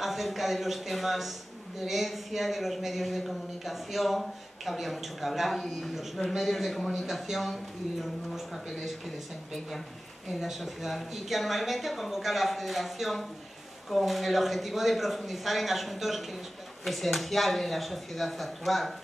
Acerca de los temas de herencia, de los medios de comunicación, que habría mucho que hablar, y los, medios de comunicación y los nuevos papeles que desempeñan en la sociedad. Y que anualmente convoca a la Federación con el objetivo de profundizar en asuntos que es esencial en la sociedad actual,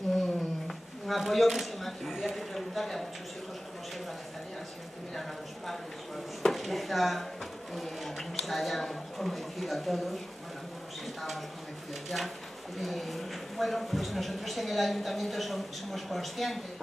un, apoyo que se mantiene, que preguntarle a muchos hijos cómo se organizarían, si no tuvieran a los padres o a los quizá eh, nos hayan convencido a todos, bueno, algunos estábamos convencidos ya. Eh, bueno, pues nosotros en el ayuntamiento somos conscientes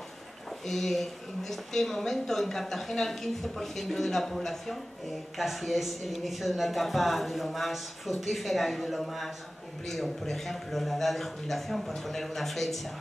eh, en este momento en Cartagena el 15% de la población eh, casi es el inicio de una etapa de lo más fructífera y de lo más cumplido. Por ejemplo, la edad de jubilación, por poner una fecha,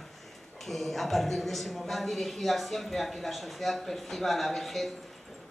que a partir de ese momento dirigida siempre a que la sociedad perciba la vejez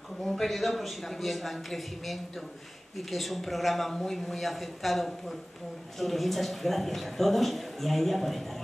como un periodo pues, también en crecimiento y que es un programa muy, muy aceptado por, por todos. muchas gracias a todos y a ella por estar